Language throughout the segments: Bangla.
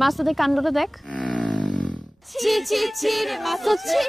মাসুদের কাণ্ডটা দেখ। ছি ছি ছি রে মাসুদ ছি।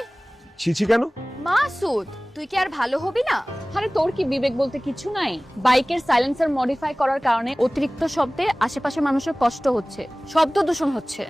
ছিছি কেন? মাসুদ তুই কি আর ভালো হবি না? আরে তোর কি বিবেক বলতে কিছু নাই? বাইকের সাইলেন্সার মডিফাই করার কারণে অতিরিক্ত শব্দে আশেপাশে মানুষের কষ্ট হচ্ছে শব্দ দূষণ হচ্ছে।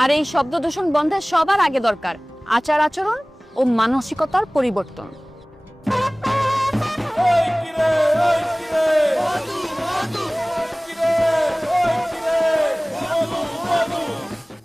আর এই শব্দ দূষণ বন্ধে সবার আগে দরকার আচার আচরণ ও মানসিকতার পরিবর্তন।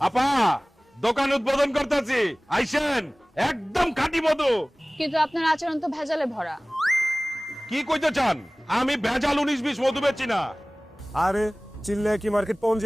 আপা দোকান উদ্বোধন করতেছি। আইসেন একদম খাঁটি মধু। কিন্তু আপনার আচরণ তো ভেজালে ভরা। কি কইতে চান? আমি ভেজাল উনিশ বিশ মধু বেচি না। আরে চিল্লে কি মার্কেট পৌঁছ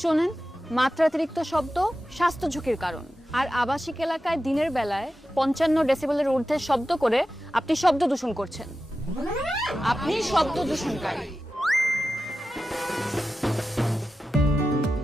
শোনেন মাত্রাতিরিক্ত শব্দ স্বাস্থ্য ঝুঁকির কারণ। আর আবাসিক এলাকায় দিনের বেলায় পঞ্চান্ন ডেসিবেলের ঊর্ধ্বে শব্দ করে আপনি শব্দ দূষণ করছেন। আপনি শব্দ দূষণকারী।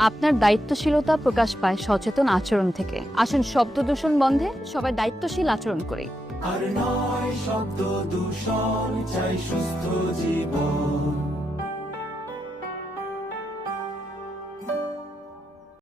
আপনার দায়িত্বশীলতা প্রকাশ পায় সচেতন আচরণ থেকে। আসুন শব্দ দূষণ বন্ধে সবাই দায়িত্বশীল আচরণ করি। আর নয় শব্দ দূষণ, চাই সুস্থ জীবন।